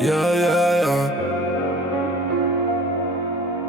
Yeah, yeah, yeah.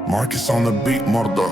Marcus on the beat, mordo.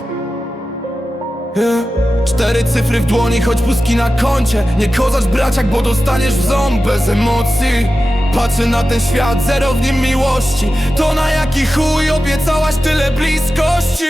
Yeah. Cztery cyfry w dłoni, choć pustki na koncie Nie kozacz braciak, bo dostaniesz w ząb bez emocji Patrzę na ten świat, zero w nim miłości To na jaki chuj obiecałaś tyle bliskości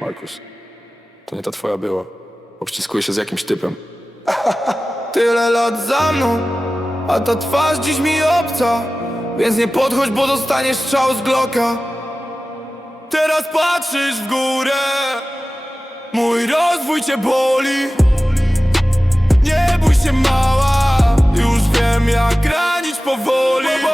Markus, to nie ta twoja była. Obściskuje się z jakimś typem. Tyle lat za mną, a ta twarz dziś mi obca Więc nie podchodź, bo dostaniesz strzał z Glocka. Teraz patrzysz w górę Mój rozwój cię boli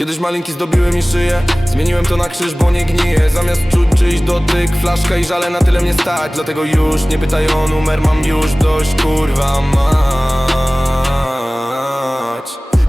Kiedyś malinki zdobiły mi szyję Zmieniłem to na krzyż, bo nie gnije Zamiast czuć czyjś dotyk, flaszka i żale na tyle mnie stać. Dlatego już nie pytaj o numer, mam już dość kurwa mać.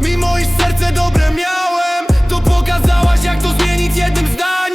Mimo iż serce dobre miałem To pokazałaś jak to zmienić jednym zdaniem.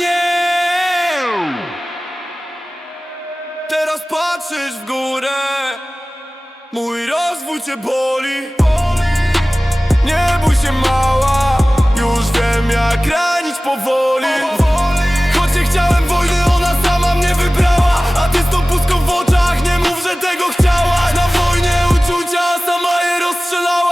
Teraz patrzysz w górę Mój rozwój cię boli. Nie bój się mała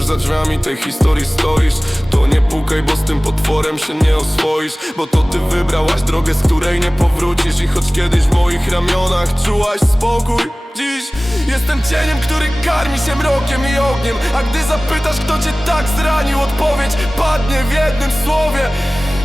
już za drzwiami tej historii stoisz. To nie pukaj, bo z tym potworem się nie oswoisz. Bo to ty wybrałaś drogę, z której nie powrócisz. I choć kiedyś w moich ramionach czułaś spokój Dziś jestem cieniem, który karmi się mrokiem i ogniem. A gdy zapytasz, kto cię tak zranił Odpowiedź padnie w jednym słowie.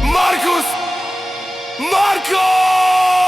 Markus! Marko!